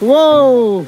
Whoa!